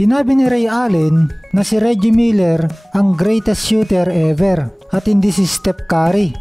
Sinabi ni Ray Allen na si Reggie Miller ang greatest shooter ever at hindi si Steph Curry.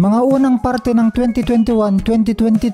Mga unang parte ng 2021-2022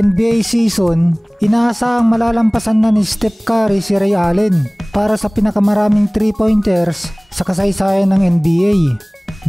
NBA season, inaasahang malalampasan na ni Steph Curry si Ray Allen para sa pinakamaraming 3-pointers sa kasaysayan ng NBA.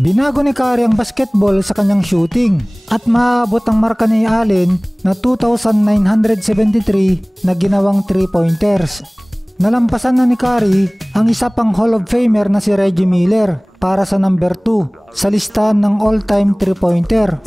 Binago ni Curry ang basketball sa kanyang shooting at maaabot ang marka ni Allen na 2,973 na ginawang 3-pointers. Nalampasan na ni Curry ang isa pang Hall of Famer na si Reggie Miller para sa number 2 sa listahan ng all-time 3-pointer.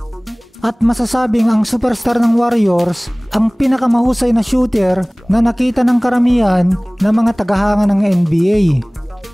At masasabing ang superstar ng Warriors ang pinakamahusay na shooter na nakita ng karamihan ng mga tagahanga ng NBA.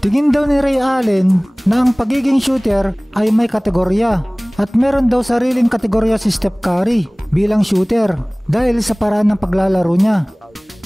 Tingin daw ni Ray Allen na ang pagiging shooter ay may kategorya at meron daw sariling kategorya si Steph Curry bilang shooter dahil sa paraan ng paglalaro niya.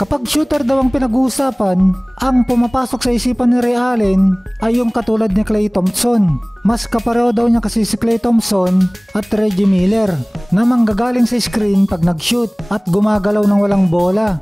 Kapag shooter daw ang pinag-uusapan, ang pumapasok sa isipan ni Ray Allen ay yung katulad ni Clay Thompson. Mas kapareho daw niya kasi si Clay Thompson at Reggie Miller na manggagaling sa screen pag nag-shoot at gumagalaw ng walang bola.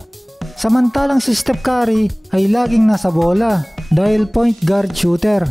Samantalang si Steph Curry ay laging nasa bola dahil point guard shooter.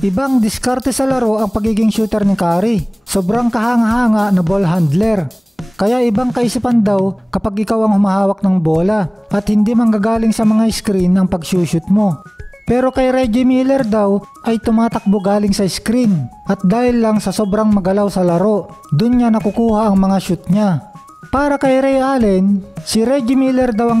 Ibang diskarte sa laro ang pagiging shooter ni Curry. Sobrang kahanga-hanga na ball handler kaya ibang kaisipan daw kapag ikaw ang humahawak ng bola at hindi manggagaling sa mga screen ang pag-shoot mo. Pero kay Reggie Miller daw ay tumatakbo galing sa screen at dahil lang sa sobrang magalaw sa laro, dun niya nakukuha ang mga shoot niya. Para kay Ray Allen, si Reggie Miller daw ang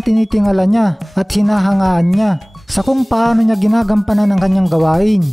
tinitingala niya at hinahangaan niya sa kung paano niya ginagampanan ang kanyang gawain.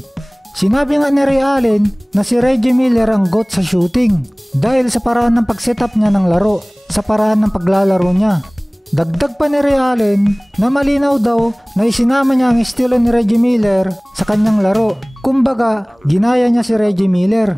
Sinabi nga ni Ray Allen na si Reggie Miller ang GOAT sa shooting dahil sa paraan ng pag-setup niya ng laro, sa paraan ng paglalaro niya. Dagdag pa ni Ray Allen na malinaw daw na isinama niya ang estilo ni Reggie Miller sa kanyang laro. Kumbaga, ginaya niya si Reggie Miller.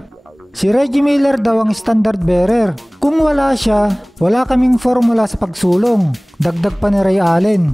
Si Reggie Miller daw ang standard bearer. Kung wala siya, wala kaming formula sa pagsulong. Dagdag pa ni Ray Allen.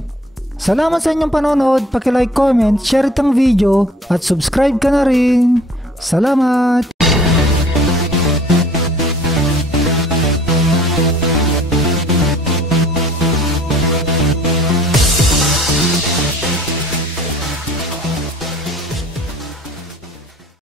Salamat sa inyong panonood, like, comment, share itong video at subscribe ka na rin. Salamat!